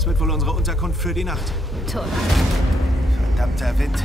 Das wird wohl unsere Unterkunft für die Nacht. Toll. Verdammter Wind.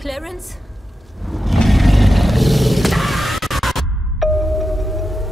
Clarence?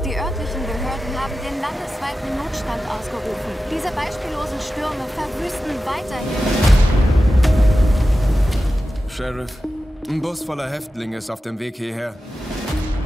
Die örtlichen Behörden haben den landesweiten Notstand ausgerufen. Diese beispiellosen Stürme verwüsten weiterhin. Sheriff, ein Bus voller Häftlinge ist auf dem Weg hierher.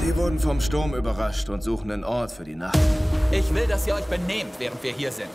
Die wurden vom Sturm überrascht und suchen einen Ort für die Nacht. Ich will, dass ihr euch benehmt, während wir hier sind.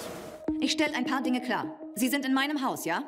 Ich stelle ein paar Dinge klar. Sie sind in meinem Haus, ja?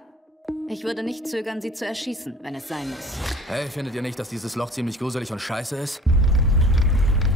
Ich würde nicht zögern, Sie zu erschießen, wenn es sein muss. Hey, findet ihr nicht, dass dieses Loch ziemlich gruselig und scheiße ist?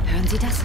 Hören Sie das?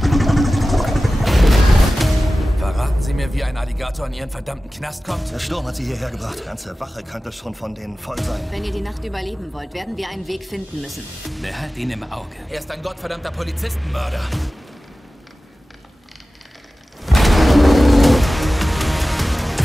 Alligator in Ihren verdammten Knast kommt? Der Sturm hat sie hierher gebracht. Ganze Wache könnte schon von denen voll sein. Wenn ihr die Nacht überleben wollt, werden wir einen Weg finden müssen. Behalt ihn im Auge. Er ist ein gottverdammter Polizistenmörder.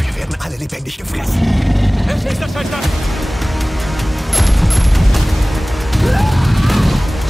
Wir werden alle lebendig gefressen. Erschießt das Fenster!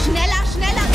Schneller, schneller!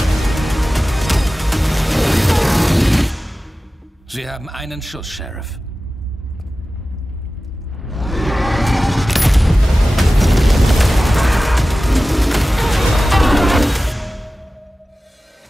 Sie haben einen Schuss, Sheriff.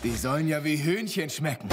Die sollen ja wie Hühnchen schmecken.